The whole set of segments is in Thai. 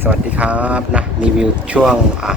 สวัสดีครับนะรีวิวช่วงอะ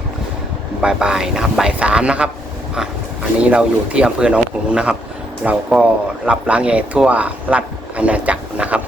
บ่ายๆนะครับบ่ายสามนะครับอะอันนี้เราอยู่ที่อำเภอหนองหงนะครับ เราก็รับล้างใหญ่ทั่วรัฐอาณาจักรนะครับ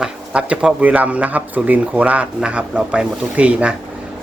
อะรับเฉพาะบุรีรัมย์นะครับ สุรินทร์โคราชนะครับ เราไปหมดทุกที่นะ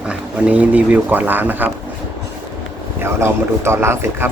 อะวันนี้รีวิวก่อนล้างนะครับ เดี๋ยวเรามาดูตอนล้างเสร็จครับ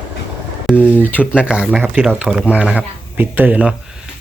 คือชุดหน้ากากนะครับ ที่เราถอดออกมานะครับพิเตอร์เนาะ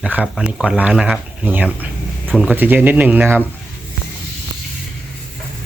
นะครับ อันนี้ก่อนล้างนะครับนี่ครับฝุ่นก็จะเยอะนิดนึงนะครับ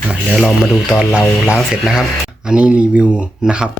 เดี๋ยวเรามาดูตอนเราล้างเสร็จนะครับ อันนี้รีวิวนะครับ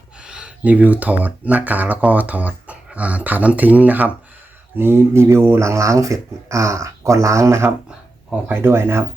รีวิวถอดหน้ากากแล้วก็ถอดอ่าถาดน้ำทิ้งนะครับ อันนี้รีวิวหลังล้างเสร็จอ่าก่อนล้างนะครับขออภัยด้วยนะครับ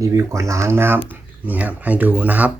รีวิวก่อนล้างนะครับนี่ครับให้ดูนะครับ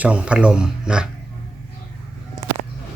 ช่องพัดลมนะ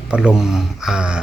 พัดลมอ่า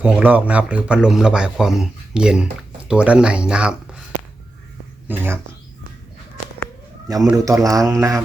พวงลอกนะครับ หรือพัดลมระบายความเย็นตัวด้านในนะครับนี่ครับ เดี๋ยวมาดูตอนล้างนะครับ